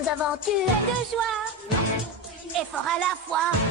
grandes aventures, de joie et fort à la fois.